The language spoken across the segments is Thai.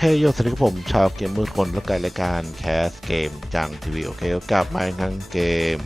เฮ้ยโยสวัสดีครับผม ชาวเกมเมอคนและการรายการแคสเกมจังทีวีโอเคกลับมาอีกครั้งเกม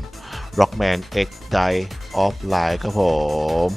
Rockman X Die Offline ครับผม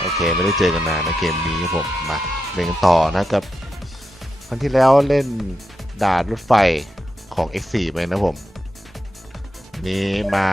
โอเค ไม่ได้เจอกันนานนะเกมนี้ครับผม มาเล่นกันต่อนะกับครั้งที่แล้วเล่นด่านรถไฟของ X4 ไปนะผม นี่มา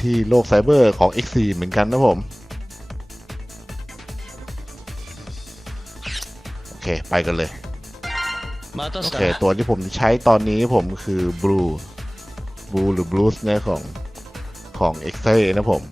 ที่โลกไซเบอร์ของ X4 เหมือนกันนะผมโอเค ไปกันเลย โอเค ตัวที่ผมใช้ตอนนี้ผมคือ Blue Blue หรือ Blues นะของของ x อนะผม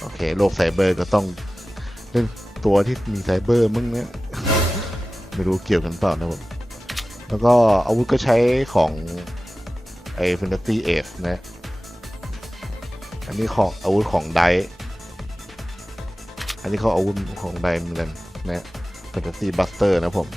โอเค โลกไซเบอร์ก็ต้องเล่นตัวที่มีไซเบอร์มึงเนะไม่รู้เกี่ยวกันเปล่านะผม แล้วก็อาวุธก็ใช้ของไอ้ Fantasy Age นะ อันนี้ของอาวุธของไดอันนี้เขาอาวุธของไดเหมือนกันนะ Fantasy Buster นะผม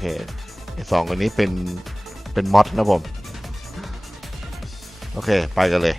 เคสองคนนี้เป็นเป็นมอดนะผม โอเค ไปกันเลย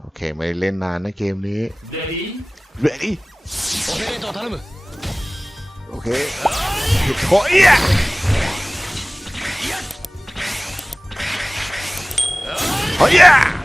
โอเคไม่เล่นนานนะเกมนี้ ready Ready โอเคโอเคโอ้ยโอ้ย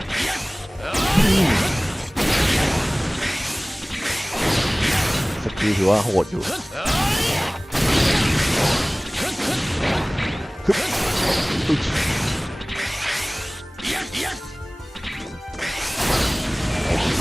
สกิลถือว่าโหดอยู่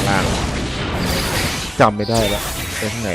ล่างจำไม่ได้แล้วไปข้างใน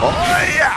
โอ้ยอะ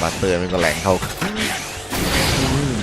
บัตเตอร์มันก็แรงเขา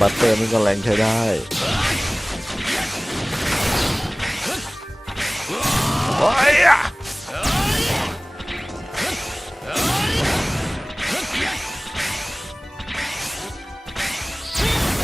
บัตเตอร์มันก็แรงใช้ได้ โอ้ยอะ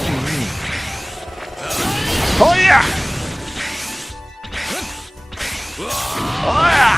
อืมโอ้ยอะโอ้ยอะ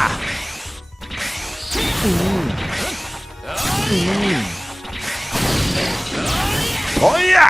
โอ้ยอะ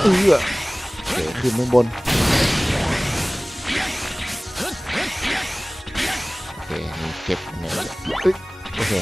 เออโอเคขึ้นข้างบน เก็บไงวะเอ้ยโอเค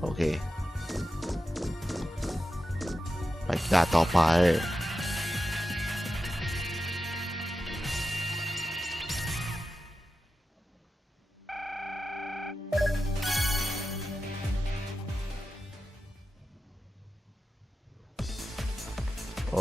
โอเค ไปด่าต่อไป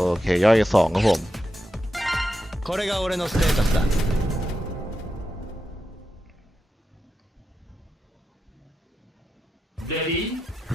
โอเคย่อยสองครับผม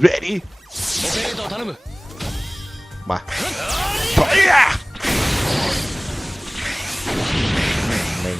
เรดี้มาถอยอะไม่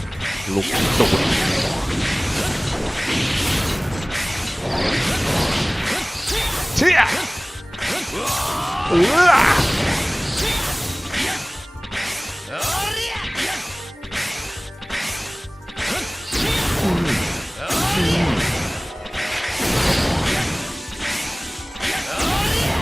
ลุกตูดเชี่ยเออ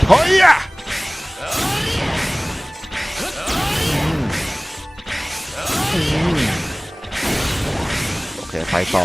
ถอยอะโอเค ไปต่อ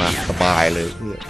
มาสบายเลยเพื่อน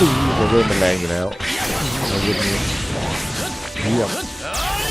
อืมโอเวอร์มันแรงอยู่แล้วอาวุธนี้เยี่ยม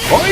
โอ้ย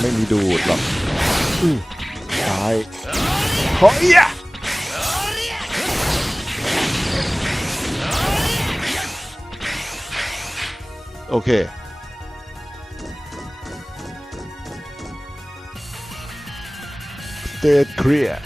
ไม่มีดูดหรอกอือตายโอ้ยอะโอเค Stay clear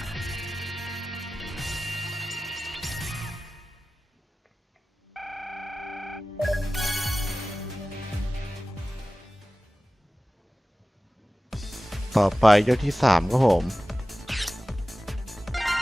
ต่อไปยกที่สามครับผม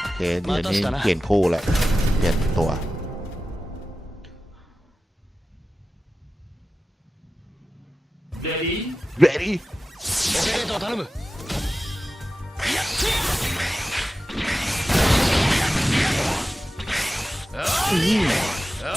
โอเคเดี๋ยวนี้เปลี่ยนคู่แหละเปลี่ยนตัวเรดี้มั้ย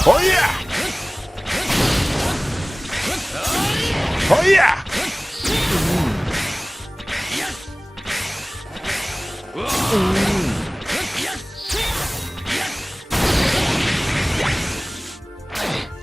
โอ้ยโอ้ย อะ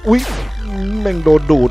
อุ้ยแม่งโดนดูด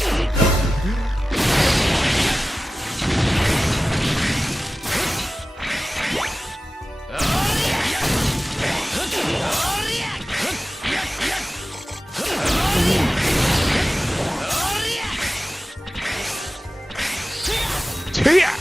เชี่ย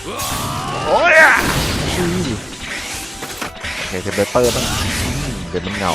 ไปเปิดบ้างเดี๋ยวมันเหงา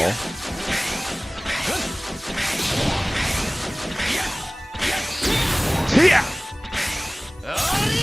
เฮีย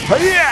เฮีย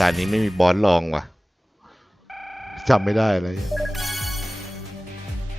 ด่านนี้ไม่มีบอสรองว่ะจำไม่ได้เลย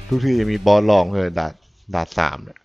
ทุกที่มีบอสรองเลยด่านด่านสามเนี่ย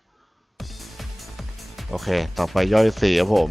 โอเค ต่อไปย่อยสี่ครับผม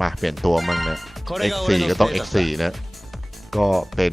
มาเปลี่ยนตัวมั่งเนี่ย X4 ก็ต้อง X4 นะ ก็เป็น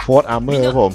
โฟดอาร์เมอร์ครับผม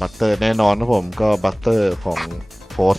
บัตเตอร์แน่นอนครับผมก็บัตเตอร์ของโพด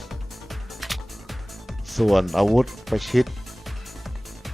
ส่วนอาวุธประชิด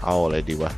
เอาอะไรดีวะ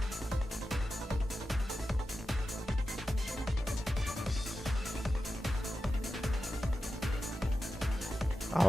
เอา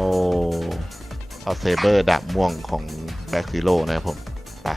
เอาเซเบอร์ดาบม่วงของแบ็กซิโลนะครับผมไป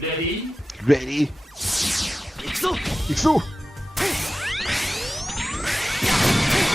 เรดี้เรดี้อีกสู้อีกสู้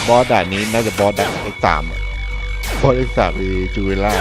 บอสด่านนี้น่าจะบอสด่าน X3 อะบอส X3 มีจูเวล่า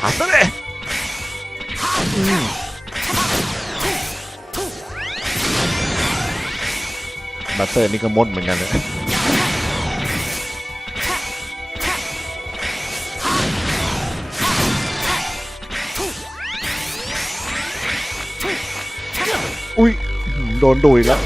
หาซะเลยบัตเตอร์นี่ก็มดเหมือนกันเลย โดนดูอีกแล้ว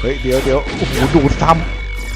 เฮ้ย เดี๋ยวเดี๋ยวโอ้โหดูดซ้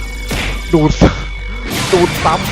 ำดูดซ้ำดูดซ้ำ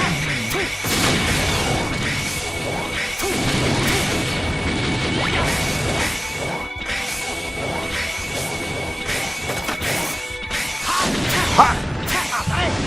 ฮะ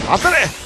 เอาซะเ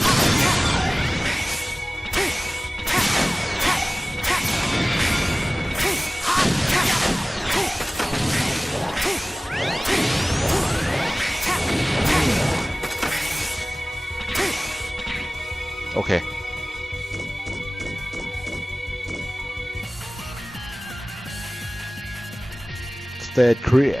Stay clear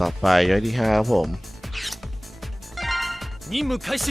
ต่อไปย้อยที่ห้าครับผม 任務開始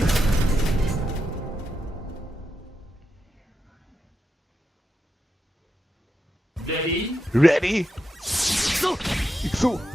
ready 行くぞ อีกสู้ อุ้ยอื้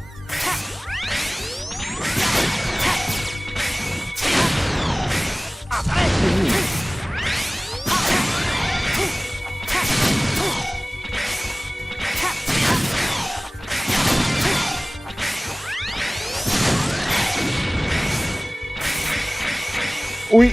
อุ้ย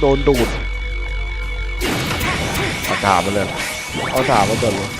โดนดูดเอาถามมาเลย เอาถามมาก่อนเลย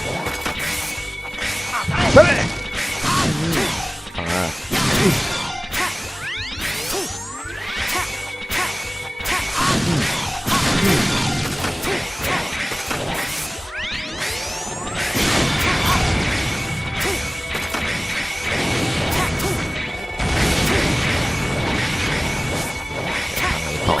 ถอด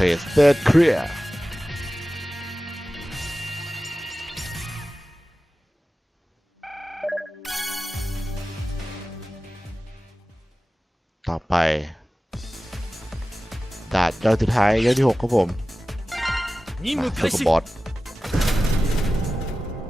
Place Third Clear ต่อไปดาดยอดสุดท้ายยอดที่ 6 ครับผมมาเซอร์บอส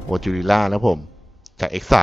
โอจูริล่าแล้วผม จาก X3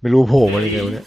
ไม่รู้โผล่มาได้ไงวะเนี่ย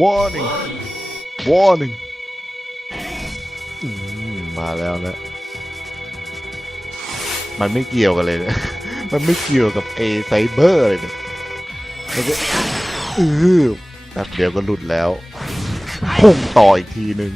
warning warning มาแล้วนะ มันไม่เกี่ยวกันเลยนะ มันไม่เกี่ยวกับ A Cyber เลยเนี่ยมัก็เออแป๊บเดียวก็หลุดแล้ว พุ่งต่ออีกทีนึง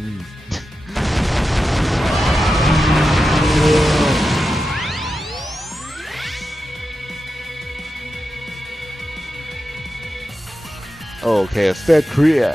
โอเค set clear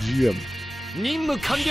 เยี่ยม 任务完了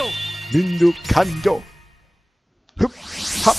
มินดูคันโยฮึบฮับ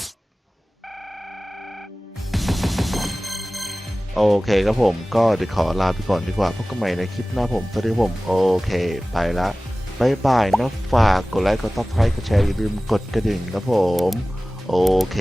โอเคครับผมก็เดี๋ยวขอลาไปก่อนดีกว่าพบกันใหม่ในคลิปหน้าผมสวัสดีครับผม โอเค ไปละบายบายนะฝากกดไลค์กดซับสไครต์กดแชร์อย่าลืมกดกระดิ่งครับผม โอเค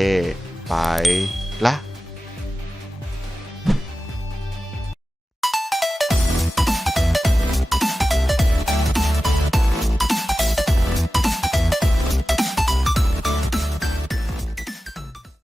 ไปละ